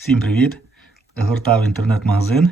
Всім привіт! Гортав інтернет-магазин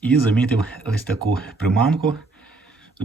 і замітив ось таку приманку.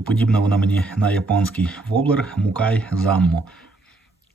Подібна вона мені на японський воблер Мукай Занмо.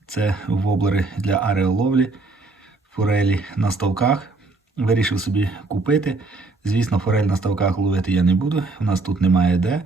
Це воблери для ареоловлі, форелі на ставках. Вирішив собі купити. Звісно, форель на ставках ловити я не буду, у нас тут немає де.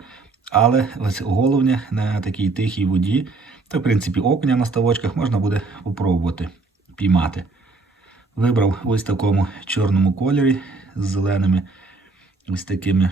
Але ось головня на такій тихій воді, та в принципі окуня на ставочках можна буде спробувати піймати. Вибрав ось такому чорному кольорі з зеленими ось такими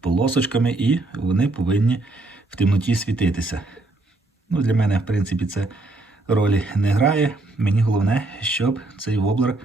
полосочками, і вони повинні в темноті світитися. Ну, Для мене, в принципі, це ролі не грає. Мені головне, щоб цей воблер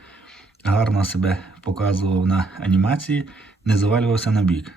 гарно себе показував на анімації, не завалювався на бік.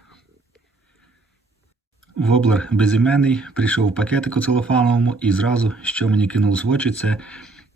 Воблер безіменний, прийшов в пакетику целофановому і зразу, що мені кинулось в очі, це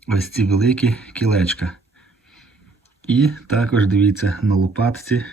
ось ці великі кілечка. І також дивіться на лопатці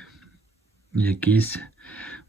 якийсь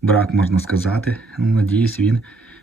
брак, можна сказати. Ну, Надіюсь, він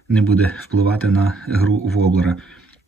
не буде впливати на гру воблера.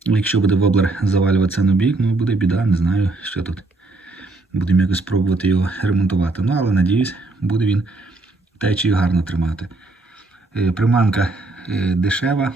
Якщо буде воблер завалюватися на бік, ну буде біда, не знаю, що тут. Будемо якось спробувати його ремонтувати. Ну, але надіюсь, буде він течію гарно тримати. Е, Приманка е, дешева.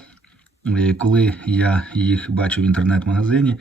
Е, Коли я їх бачив в інтернет-магазині,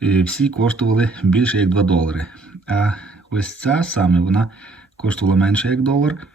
всі коштували більше як 2 долари. А ось ця саме вона коштувала менше як долар.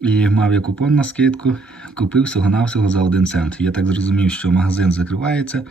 І мав я купон на скидку, купив всього-навсього за 1 цент. Я так зрозумів, що магазин закривається,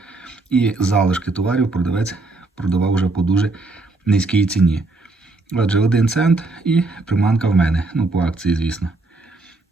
і залишки товарів продавець продавав вже по дуже низькій ціні. Отже, 1 цент і приманка в мене. Ну, по акції, звісно.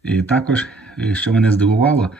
І також, е, що мене здивувало,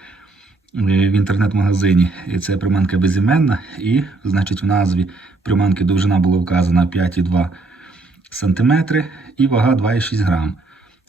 в інтернет-магазині це приманка безіменна, і, значить, в назві приманки довжина була вказана 5,2 см і вага 2,6 грам.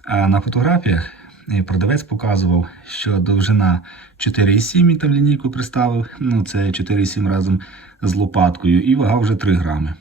А на фотографіях е, продавець показував, що довжина 4,7 він там лінійку приставив, ну це 4,7 разом з лопаткою, і вага вже 3 грами.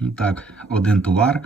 Ну так, один товар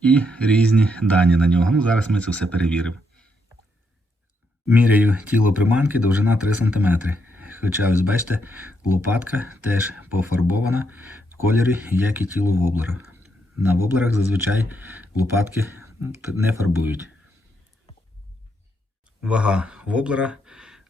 і різні дані на нього. Ну, зараз ми це все перевіримо. Міряю тіло приманки, довжина 3 см. Хоча, ось бачите, лопатка теж пофарбована в кольорі, як і тіло воблера. На воблерах зазвичай лопатки не фарбують. Вага воблера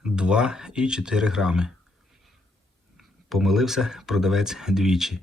2,4 грами. Помилився продавець двічі.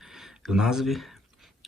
В назві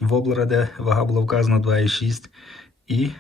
воблера, де вага була вказана 2,6. І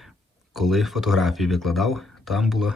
коли фотографії викладав, там була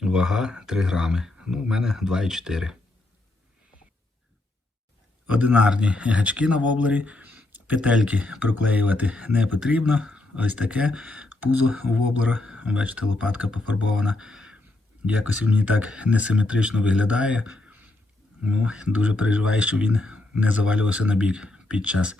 вага 3 грами. Ну, у мене 2,4. Одинарні гачки на воблері. Петельки проклеювати не потрібно. Ось таке пузо у воблера. Бачите, лопатка пофарбована. Якось він мені так несиметрично виглядає. Ну, Дуже переживаю, щоб він не завалювався на бік під час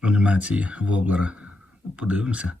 анімації воблера. Подивимося.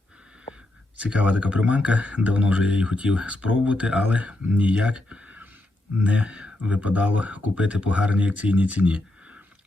Цікава така приманка. Давно вже я її хотів спробувати, але ніяк не випадало купити по гарній акційній ціні.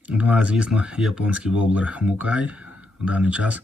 Ну, а звісно, японський воблер Мукай в даний час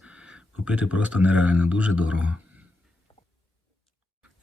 купити просто нереально, дуже дорого.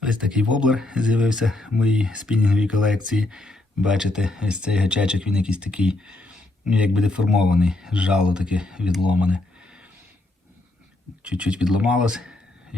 Ось такий воблер з'явився в моїй спінінговій колекції. Бачите, ось цей гачечок, він якийсь такий, ну, якби деформований, жало таке відломане. Чуть-чуть відломалось,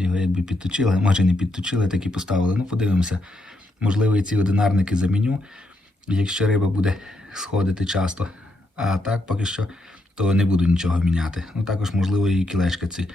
його якби підточили, може не підточили, так і поставили. Ну, подивимося. Можливо, і ці одинарники заміню, якщо риба буде сходити часто. А так, поки що, то не буду нічого міняти. Ну, також, можливо, і кілечка ці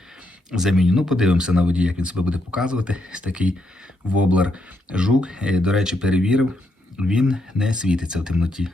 заміню. Ну, подивимося на воді, як він себе буде показувати. Ось такий воблер жук. Е, До речі, перевірив, він не світиться в темноті.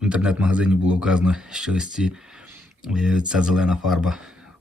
В інтернет-магазині було вказано, що ось ці, е, ця зелена фарба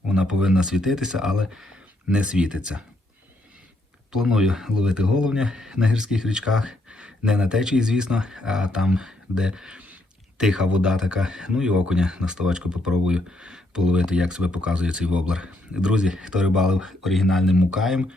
вона повинна світитися, але не світиться. Планую ловити головня на гірських річках. Не на течії, звісно, а там, де тиха вода така. Ну і окуня на ставочку попробую половити, як себе показує цей воблер. Друзі, хто рибалив оригінальним мукаєм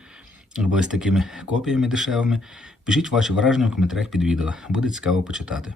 або з такими копіями дешевими, пишіть ваші враження в коментарях під відео. Буде цікаво почитати.